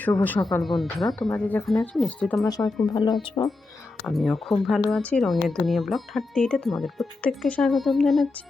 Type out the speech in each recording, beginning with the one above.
শুভ সকাল বন্ধুরা। তোমরা যে যেখানে আছো, নিশ্চয়ই তোমরা সবাই খুব ভালো আছো। আমিও খুব ভালো আছি। রঙের দুনিয়া ব্লগ থার্টি এইটে তোমাদের প্রত্যেককে স্বাগতম জানাচ্ছি।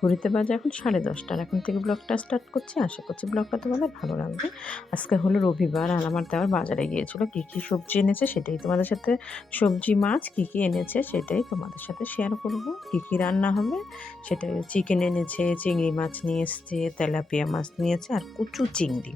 ঘুরিতে বাজে এখন সাড়ে দশটার এখন থেকে ব্লগটা স্টার্ট করছি। আশা করছি ব্লগটা তোমাদের ভালো লাগবে। আজকে হলো রবিবার আর আমার দেওয়ার বাজারে গিয়েছিল কী কী সবজি এনেছে সেটাই তোমাদের সাথে সবজি, মাছ কী কী এনেছে সেটাই তোমাদের সাথে শেয়ার করব। কী কী রান্না হবে সেটা চিকেন এনেছে, চিংড়ি মাছ নিয়ে এসছে, তেলাপিয়া মাছ নিয়েছে আর কুচু চিংড়ি।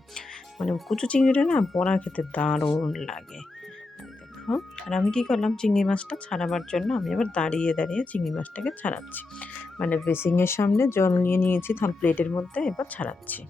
মানে কুচু চিংড়িটা না পোড়া খেতে দারুণ লাগে। আর দেখো, আর আমি কী করলাম, চিংড়ি মাছটা ছাড়াবার জন্য আমি আবার দাঁড়িয়ে দাঁড়িয়ে চিংড়ি মাছটাকে ছাড়াচ্ছি। মানে বেসিংয়ের সামনে জল নিয়ে নিয়েছি তাহলে প্লেটের মধ্যে এবার ছাড়াচ্ছি।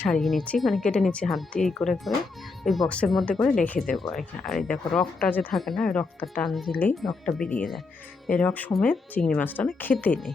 ছাড়িয়ে নিচ্ছি মানে কেটে নিচ্ছি হাত দিয়ে, এই করে করে, ওই বক্সের মধ্যে করে রেখে দেবো আর কি। আর এই দেখো, রকটা যে থাকে না, ওই রকটা টান দিলেই রকটা বেরিয়ে যায়। এই রক সমেত চিংড়ি মাছটা না খেতে নেই।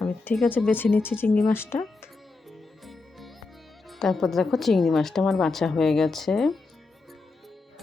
আমি ঠিক আছে, বেছে নিচ্ছি চিংড়ি মাছটা। তারপর দেখো চিংড়ি মাছটা আমার বাঁচা হয়ে গেছে।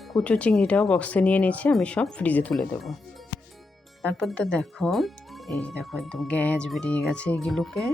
কুচু চিংড়িটাও বক্সে নিয়ে নিয়েছি, আমি সব ফ্রিজে তুলে দেবো। তারপর তো দেখো, এই দেখো একদম গ্যাস বেরিয়ে গেছে এগুলোকে।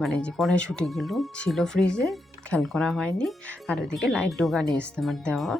মানে যে কড়াইশুটিগুলো ছিল ফ্রিজে খেয়াল করা হয়নি। আর ওইদিকে লাইট ডোগা নিয়ে আমার দেওয়া।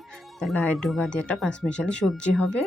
লাইট ডোগা দিয়ে একটা পাঁচমিশালি সবজি হবে।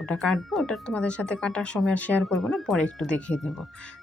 ওটা কাটবো, ওটা তোমাদের সাথে কাটার সময় আর শেয়ার করব না, পরে একটু দেখিয়ে দেবো।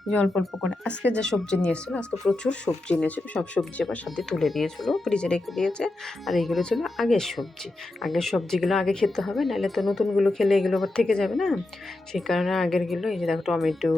যে অল্প অল্প করে আজকে যে সবজি নিয়ে এসেছিল আজকে প্রচুর সবজি এনেছিল, সব সবজি আবার সাথে তুলে দিয়েছিলো ফ্রিজে রেখে দিয়েছে, আর এইগুলো ছিল আগের সবজি। আগের সবজিগুলো আগে খেতে হবে, নাহলে তো নতুনগুলো খেলে এগুলো আবার থেকে যাবে না। সেই কারণে আগেরগুলো এই যে দেখো টমেটো,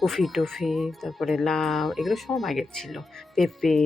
কফি টফি, তারপরে লাউ, এগুলো সব আগের ছিল। পেঁপে,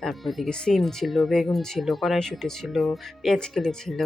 তারপর দিকে সিম ছিল, বেগুন ছিল, কড়াইশুঁটি ছিল, পেঁয়াজ কেলে ছিল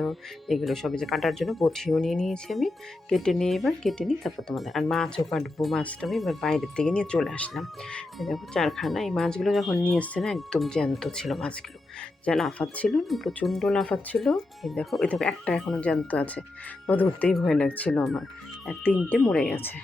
এগুলো সব এই যে কাটার জন্য বটিও নিয়ে নিয়েছি আমি। কেটে নিয়ে এবার, কেটে নিই তারপর তোমাদের, আর মাছও কাটবো মাছটা আমি এবার বাইরের থেকে নিয়ে চলে আসলাম। দেখো চারখানা, এই মাছগুলো যখন নিয়ে এসছে না, একদম জ্যান্ত ছিল মাছগুলো। যা লাফাচ্ছিল না, প্রচণ্ড লাফাচ্ছিল এই দেখো এই দেখো একটা এখনও জ্যান্ত আছে। ও ধরতেই ভয় লাগছিল আমার। আর তিনটে মরে গেছে।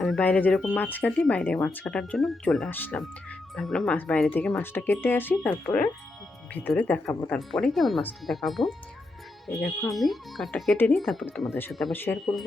আমি বাইরে যেরকম মাছ কাটি, বাইরে মাছ কাটার জন্য চলে আসলাম। ভাবলাম মাছ, বাইরে থেকে মাছটা কেটে আসি, তারপরে ভিতরে দেখাবো। তারপরে কেমন মাছটা দেখাবো? এই দেখো আমি কাটা কেটে নিই তারপরে তোমাদের সাথে আবার শেয়ার করব।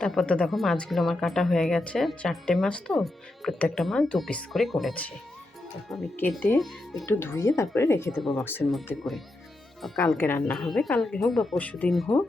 তারপর তো দেখো মাছগুলো আমার কাটা হয়ে গেছে চারটে মাছ তো প্রত্যেকটা মাছ দু পিস করে করেছি। দেখো আমি কেটে একটু ধুয়ে তারপরে রেখে দেবো বক্সের মধ্যে করে। কালকে রান্না হবে কালকে হোক বা পরশু দিন হোক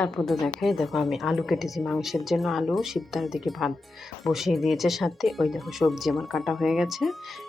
তারপর তো দেখাই, দেখো আমি আলু কেটেছি মাংসের জন্য আলু, সিপ্তার দিকে ভাত বসিয়ে দিয়েছে সাথে। ওই দেখো সবজি আমার কাটা হয়ে গেছে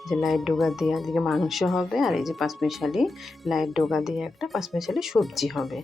যে লাইট ডোগা দিয়ে এদিকে মাংস হবে, আর এই যে পাঁচমিশালি লাইট ডোগা দিয়ে একটা পাঁচমিশালি সবজি হবে।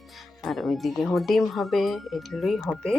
আর ওইদিকে ডিম হবে, এগুলোই হবে।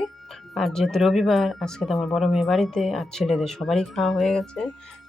আর যেহেতু রবিবার, আজকে তো আমার বড় মেয়ে বাড়িতে, আর ছেলেদের সবারই খাওয়া হয়ে গেছে,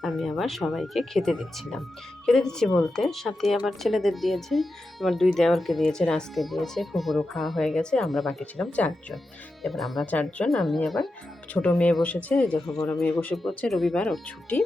আমি আবার সবাইকে খেতে দিচ্ছিলাম। খেতে দিচ্ছি বলতে। সাথে আমার ছেলেদের দিয়েছে, আমার দুই দেওয়ারকে দিয়েছে, রাজকে দিয়েছে, কুকুরও খাওয়া হয়ে গেছে, আমরা বাকি ছিলাম চারজন। এবার আমরা চারজন, আমি আবার ছোট মেয়ে বসেছে যে বড় মেয়ে বসে পড়ছে, রবিবার ওর ছুটি।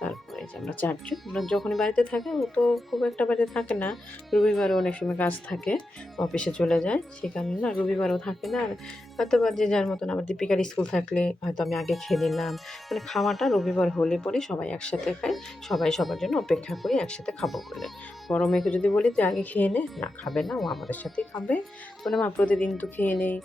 তারপরে যে আমরা চারজন, আমরা যখনই বাড়িতে থাকে, ও তো খুব একটা বাড়িতে থাকে না। রবিবারও অনেক সময় কাজ থাকে, অফিসে চলে যায় সেখানে না রবিবারও থাকে না। আর হয়তো বা যে যার মতন আমার দীপিকার স্কুল থাকলে হয়তো আমি আগে খেয়ে নিলাম। মানে খাওয়াটা রবিবার হলে পরে সবাই একসাথে খাই সবাই সবার জন্য অপেক্ষা করি একসাথে খাব বলে। বড় মেয়েকে যদি বলি যে আগে খেয়ে নে। না, খাবে না, ও আমাদের সাথেই খাবে। বলে, মা, প্রতিদিন তো খেয়ে নেই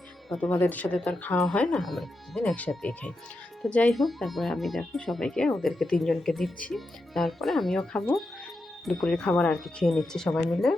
তোমাদের সাথে তো আর খাওয়া হয় না, আমরা প্রতিদিন একসাথেই খাই। তো যাই হোক, তারপরে আমি দেখো সবাইকে, ওদেরকে তিনজনকে দিচ্ছি। তারপরে আমিও খাব। দুপুরের খাবার আর কি খেয়ে নিচ্ছি সবাই মিলে।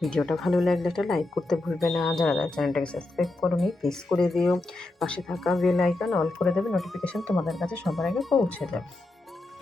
ভিডিওটা ভালো লাগলে একটা লাইক করতে ভুলবে না। যারা যারা চ্যানেলটাকে সাবস্ক্রাইব করোনি প্লিজ করে দিও। পাশে থাকা বেল আইকন অল করে দেবে নোটিফিকেশান তোমাদের কাছে সবার আগে পৌঁছে যাবে।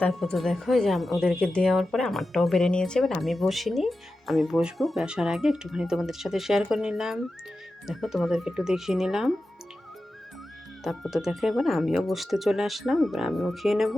তারপর তো দেখো যে ওদেরকে দেওয়ার পরে আমারটাও বেড়ে নিয়েছে। এবার আমি বসিনি, আমি বসবো। বসার আগে একটুখানি তোমাদের সাথে শেয়ার করে নিলাম। দেখো তোমাদেরকে একটু দেখিয়ে নিলাম। তারপর তো দেখো, এবার আমিও বসতে চলে আসলাম, এবার আমিও খেয়ে নেব।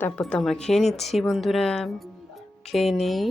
তারপর তো আমরা খেয়ে নিচ্ছি বন্ধুরা, খেয়ে নিই।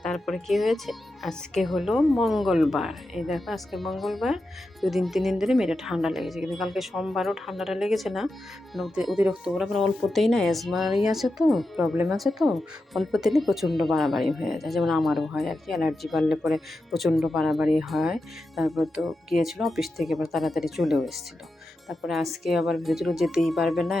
তারপরে কি হয়েছে? আজকে হলো মঙ্গলবার। এই দেখো, আজকে মঙ্গলবার। দুদিন তিন দিন ধরে মেয়েটা ঠান্ডা লেগেছে। কিন্তু কালকে সোমবারও ঠান্ডাটা লেগেছে না। মানে অতিরিক্ত ওরা আবার অল্পতেই না অ্যাজমারই আছে তো প্রবলেম আছে তো। অল্পতেই প্রচণ্ড বাড়াবাড়ি হয়ে যায়। যেমন আমারও হয় আর কি অ্যালার্জি বাড়লে পরে প্রচণ্ড বাড়াবাড়ি হয়। তারপর তো গিয়েছিল অফিস থেকে আবার তাড়াতাড়ি চলেও এসেছিল। তারপরে আজকে আবার ভেবেছিলো যেতেই পারবে না,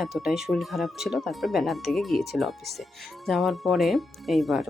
এতটাই শরীর খারাপ ছিল। তারপরে বেলার দিকে গিয়েছিল অফিসে যাওয়ার পরে এইবার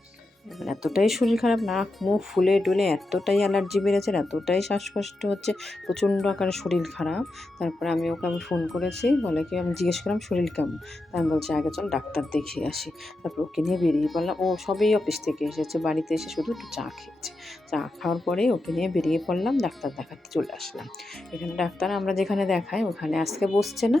উম, এতটাই শরীর খারাপ নাক মুখ ফুলে টুলে এতটাই অ্যালার্জি বেড়েছে এতটাই শ্বাসকষ্ট হচ্ছে প্রচণ্ড আকারে শরীর খারাপ। তারপরে আমি ওকে আমি ফোন করেছি বলে কি আমি জিজ্ঞেস করলাম শরীর কেমন? তা আমি বলছি আগে চল ডাক্তার দেখিয়ে আসি। তারপর ওকে নিয়ে বেরিয়ে পড়লাম। ও সবেই অফিস থেকে এসেছে বাড়িতে এসে শুধু একটু চা খেয়েছে। চা খাওয়ার পরে ওকে নিয়ে বেরিয়ে পড়লাম ডাক্তার দেখাতে চলে আসলাম। এখানে ডাক্তার আমরা যেখানে দেখাই ওখানে আজকে বসছে না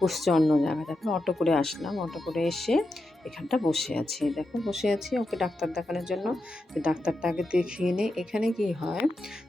বসছে অন্য জায়গায়। তারপর অটো করে আসলাম। অটো করে এসে এখানটা বসে আছি। দেখো, বসে আছি ওকে ডাক্তার দেখানোর জন্য। ডাক্তারটা আগে দেখিয়ে নিই এখানে কি হয়,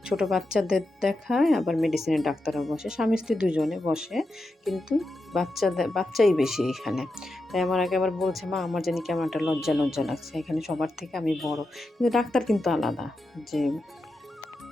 ছোট বাচ্চাদের দেখায়, আবার মেডিসিনের ডাক্তারও বসে। স্বামী স্ত্রী দুজনে বসে, কিন্তু বাচ্চাদের, বাচ্চাই বেশি এখানে। তাই আমার আগে আবার বলছে, মা, আমার জানি কেমন একটা লজ্জা লজ্জা লাগছে। এখানে সবার থেকে আমি বড়। কিন্তু ডাক্তার কিন্তু আলাদা যে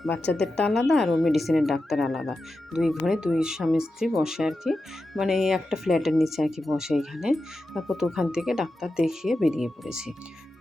বাচ্চাদেরটা আলাদা আর ও মেডিসিনের ডাক্তার আলাদা। দুই ঘরে দুই স্বামী স্ত্রী বসে আর কি। মানে এই একটা ফ্ল্যাটের নিচে আর কি বসে এখানে। তারপর তো ওখান থেকে ডাক্তার দেখিয়ে বেরিয়ে পড়েছি।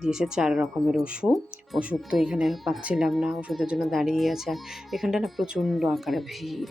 দিয়েছে চার রকমের ওষুধ। ওষুধ তো এখানে পাচ্ছিলাম না। ওষুধের জন্য দাঁড়িয়ে আছে। আর এখানটা না প্রচণ্ড আকারে ভিড়।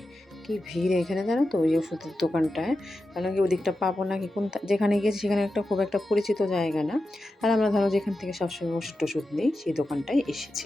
কি ভিড় এখানে জানো তো? ওই ওষুধের দোকানটায়। কারণ কি ওদিকটা পাবো না কি কোন যেখানে গিয়েছি সেখানে একটা খুব একটা পরিচিত জায়গা না। আর আমরা ধরো যেখান থেকে সবসময় ওষুধ টষুধ নিই, সেই দোকানটায় এসেছি।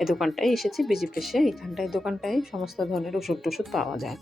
এই দোকানটায় এসেছি বিজি প্রেসে এখানটায় দোকানটায় সমস্ত ধরনের ওষুধ টষুধ পাওয়া যায়।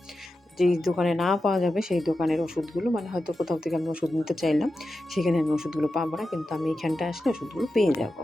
যেই দোকানে না পাওয়া যাবে সেই দোকানের ওষুধগুলো মানে হয়তো কোথাও থেকে আমি ওষুধ নিতে চাইলাম, সেখানে আমি ওষুধগুলো পাবো না, কিন্তু আমি এখানটায় আসলে ওষুধগুলো পেয়ে যাব।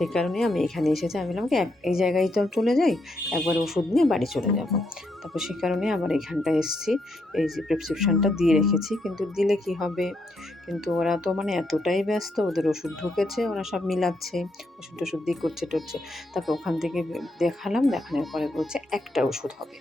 সেই কারণে আমি এখানে এসেছি। আমি বললাম কি এক এই জায়গায় তো চলে যাই একবার ওষুধ নিয়ে বাড়ি চলে যাব। তারপর সেই কারণে আবার এখানটায় এসেছি। এই যে প্রেসক্রিপশনটা দিয়ে রেখেছি কিন্তু দিলে কি হবে? কিন্তু ওরা তো মানে এতটাই ব্যস্ত ওদের ওষুধ ঢুকেছে ওরা সব মিলাচ্ছে ওষুধ টষুধ দিয়ে করছে টরছে। তারপর ওখান থেকে দেখালাম দেখানোর পরে বলছে একটা ওষুধ হবে।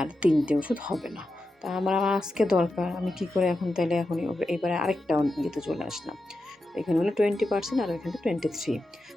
আর তিনটে ওষুধ হবে না। তা আমার আজকে দরকার আমি কি করে এখন তাহলে এখন এবারে আরেকটা নিতে চলে আসলাম। এখানে হলো টোয়েন্টি পার্সেন্ট আর এখানে টোয়েন্টি থ্রি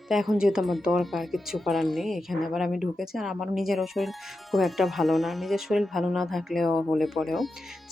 তো এখন যেহেতু আমার দরকার, কিচ্ছু করার নেই, এখানে আবার আমি ঢুকেছি আর আমার নিজেরও শরীর খুব একটা ভালো না। নিজের শরীর ভালো না থাকলেও হলে পরেও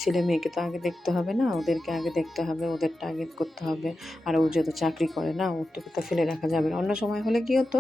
ছেলে মেয়েকে তো আগে দেখতে হবে না, ওদেরকে আগে দেখতে হবে ওদেরটা আগে করতে হবে। আর ও যেহেতু চাকরি করে না ওরটা তো ফেলে রাখা যাবে না। অন্য সময় হলে কী হতো?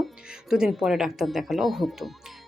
দুদিন পরে ডাক্তার দেখালেও হতো।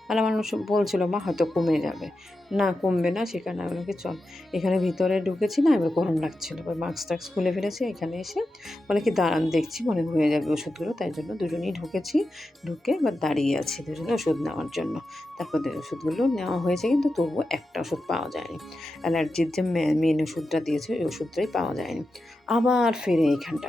তাহলে মানুষ বলছিল, মা, হয়তো কমে যাবে। না, কমবে না সে কারণে আমি চল। এখানে ভিতরে ঢুকেছি না, এবার গরম লাগছিল। এবার মাস্ক টাক্স খুলে ফেলেছি, এখানে এসে বলে কি, দাঁড়ান, দেখছি, মনে হয়ে যাবে ওষুধগুলো। তাই জন্য দুজনেই ঢুকেছি, ঢুকে এবার দাঁড়িয়ে আছি দুজনে ওষুধ নেওয়ার জন্য। তারপর ওষুধগুলো নেওয়া হয়েছে, কিন্তু তবুও একটা ওষুধ পাওয়া যায়নি। অ্যালার্জির যে মেন ওষুধটা দিয়েছে, ওই ওষুধটাই পাওয়া যায়নি। আবার ফিরে এইখানটা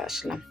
আসলাম।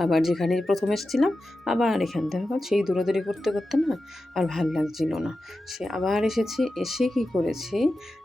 আবার যেখানে প্রথম এসেছিলাম, আবার এখান থেকে। আবার সেই দৌড়াদৌড়ি করতে করতে না আর ভালো লাগছিল না। সে আবার এসেছি, এসে কি করেছি?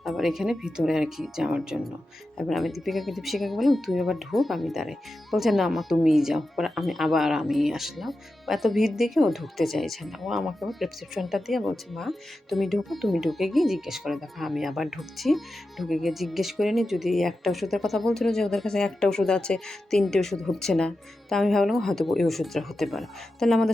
আবার এখানে ভিতরে আর কি যাওয়ার জন্য। এবার আমি দীপিকাকে, দীপশিকাকে বললাম, তুই আবার ঢুক, আমি দাঁড়াই। বলছে, না মা, তুমিই যাও। পরে আমি, আবার আমি আসলাম। এত ভিড় দেখে ও ঢুকতে চাইছে না। ও আমাকে আবার প্রেসক্রিপশনটা দিয়ে বলছে, মা, তুমি ঢুকো, তুমি ঢুকে গিয়ে জিজ্ঞেস করে দেখো। আমি আবার ঢুকছি। ঢুকে গিয়ে জিজ্ঞেস করে নিই, যদি একটা ওষুধের কথা বলছিল যে ওদের কাছে একটা ওষুধ আছে, তিনটে ওষুধ হচ্ছে না? তা আমি ভাবলাম, হয়তো এই ওষুধটা হতে পারে। তাহলে আমাদের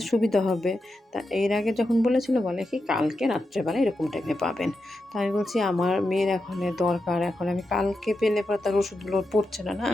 সুবিধা হবে। তা এর আগে যখন বলেছিল, বলে কি, কালকে রাত্রেবেলা এরকম টাইমে পাবেন। তা আমি বলছি, আমার মেয়ের এখন দরকার। এখন আমি কালকে পেলে পরে তার ওষুধগুলো পড়ছে না না?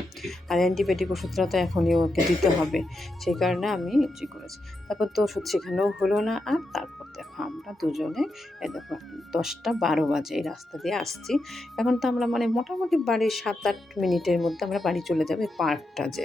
আর অ্যান্টিবায়োটিক ওষুধটা তো এখনই ওকে দিতে হবে। সেই কারণে আমি ই করেছি। তারপর তো ওষুধ সেখানেও হলো না। আর তারপর দেখো আমরা দুজনে দেখো দশটা বারো বাজে এই রাস্তা দিয়ে আসছি। এখন তো আমরা মানে মোটামুটি বাড়ির সাত আট মিনিটের মধ্যে আমরা বাড়ি চলে যাব এই পার্কটা যে।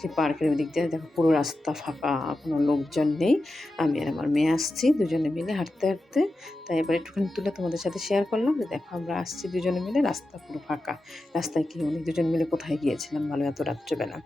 সেই পার্কের ওই দিক দিয়ে দেখো পুরো রাস্তা ফাঁকা কোনো লোকজন নেই। আমি আর আমার মেয়ে আসছি দুজনে মিলে হাঁটতে হাঁটতে তাই এবার একটুখানি তুলে তোমাদের সাথে শেয়ার করলাম। যে দেখো আমরা আসছি। দুজনে মিলে, রাস্তা পুরো ফাঁকা। রাস্তায় কি অনেক দুজন মিলে কোথায় গিয়েছিলাম ভালো এত রাত্রেবেলা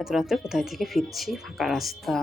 এত রাত্রে কোথায় থেকে ফিরছি? ফাঁকা রাস্তা।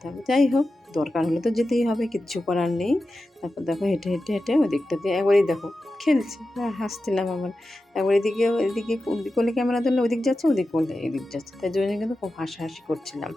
তারপর যাই হোক, দরকার হলে তো যেতেই হবে, কিচ্ছু করার নেই। তারপর দেখো হেঁটে হেঁটে হেঁটে ওই দিকটা দিয়ে একবারই দেখো খেলছি। হ্যাঁ হাসছিলাম আমার একবার এদিকে এদিকে করলে ক্যামেরা ধরলে ওদিক যাচ্ছে, ওদিক করলে এদিক যাচ্ছে। তাই জন্য কিন্তু খুব হাসাহাসি করছিলাম।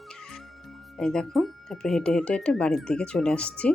এই দেখো, তারপরে হেঁটে হেঁটে হেঁটে বাড়ির দিকে চলে আসছি।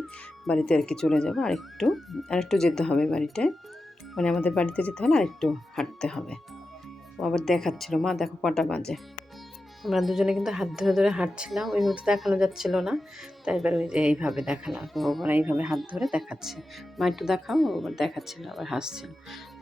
বাড়িতে আর কি চলে যাব? আর একটু আর একটু যেতে হবে বাড়িতে মানে আমাদের বাড়িতে যেতে হলে আর একটু হাঁটতে হবে। ও আবার দেখাচ্ছিল, মা, দেখো কটা বাজে। আমরা দুজনে কিন্তু হাত ধরে ধরে হাঁটছিলাম, ওই মুহূর্তে দেখানো যাচ্ছিল না। তাই এবার ওই যে এইভাবে দেখালাম, ও আবার এইভাবে হাত ধরে দেখাচ্ছে। মা, একটু দেখাও আবার দেখাচ্ছিল, আবার হাসছিল।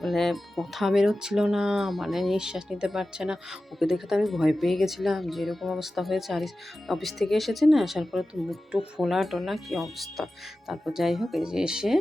বলে, কথা বেরোচ্ছিল না মানে নিঃশ্বাস নিতে পারছে না। ওকে দেখে তো আমি ভয় পেয়ে গেছিলাম যে এরকম অবস্থা হয়েছে। আর অফিস থেকে এসেছে না, আসার পরে তো মুখ টুক ফোলা টোলা কী অবস্থা? তারপর যাই হোক, এই যে এসে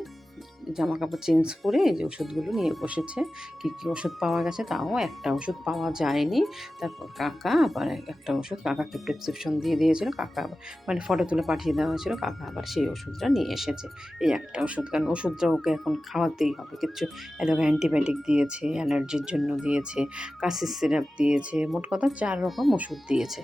জামা কাপড় চেঞ্জ করে যে ওষুধগুলো নিয়ে বসেছে, কী কী ওষুধ পাওয়া গেছে তাও একটা ওষুধ পাওয়া যায়নি। তারপর কাকা আবার একটা ওষুধ, কাকাকে প্রেসক্রিপশন দিয়ে দিয়েছিল, কাকা আবার মানে ফটো তুলে পাঠিয়ে দেওয়া হয়েছিল, কাকা আবার সেই ওষুধটা নিয়ে এসেছে। এই একটা ওষুধ, কারণ ওষুধটা ওকে এখন খাওয়াতেই হবে কিছু অ্যান্টিবায়োটিক দিয়েছে, অ্যালার্জির জন্য দিয়েছে, কাশির সিরাপ দিয়েছে, মোট কথা চার রকম ওষুধ দিয়েছে।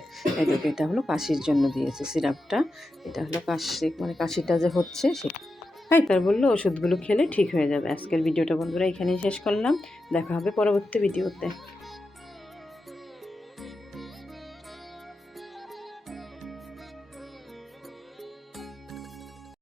এটা হলো কাশির জন্য দিয়েছে সিরাপটা, এটা হলো কাশি মানে কাশিটা যে হচ্ছে সে তার বলল ওষুধগুলো খেলে ঠিক হয়ে যাবে। আজকের ভিডিওটা বন্ধুরা এখানেই শেষ করলাম। দেখা হবে পরবর্তী ভিডিওতে।